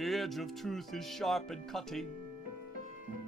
The edge of truth is sharp and cutting,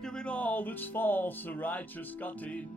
giving all that's false a righteous gutting.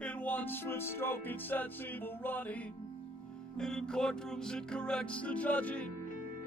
In one swift stroke it sets evil running, and in courtrooms it corrects the judging.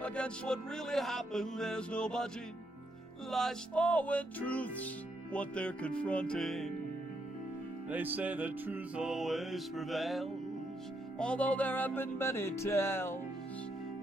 Against what really happened, there's no budging. Lies fall when truth's what they're confronting. They say that truth always prevails, although there have been many tales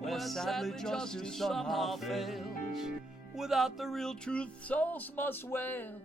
where sadly justice somehow fails. Without the real truth, souls must wail,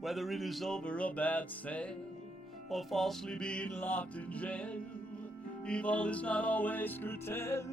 whether it is over a bad sale or falsely being locked in jail. Evil is not always curtailed.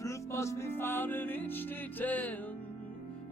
Truth must be found in each detail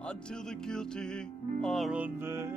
until the guilty are unveiled.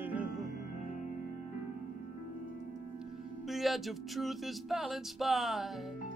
Edge of truth is balanced by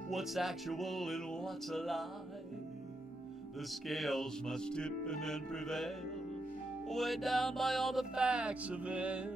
what's actual and what's a lie. The scales must tip and then prevail, weighed down by all the facts of it.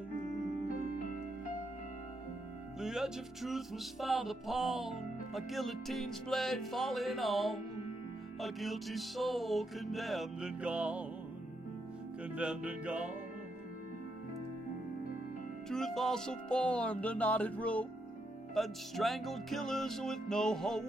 The edge of truth was found upon a guillotine's blade falling on a guilty soul condemned and gone, condemned and gone. Truth also formed a knotted rope and strangled killers with no hope.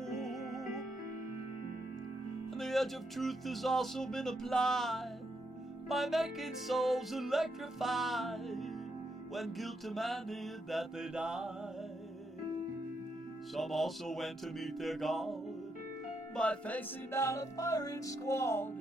And the edge of truth has also been applied by making souls electrified when guilt demanded that they die. Some also went to meet their God by facing down a firing squad.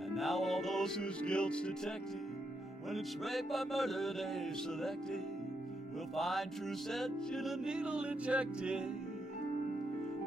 And now all those whose guilt's detected, when it's rape or murder they selected, will find truth's edge in a needle injected.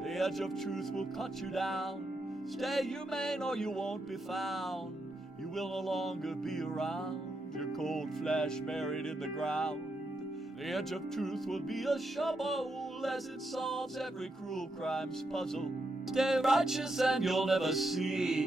The edge of truth will cut you down. Stay humane or you won't be found. You will no longer be around. Your cold flesh buried in the ground. The edge of truth will be a shovel as it solves every cruel crime's puzzle. Stay righteous and you'll never see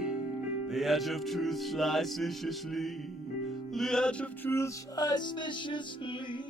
the edge of truth slice viciously. The edge of truth slice viciously.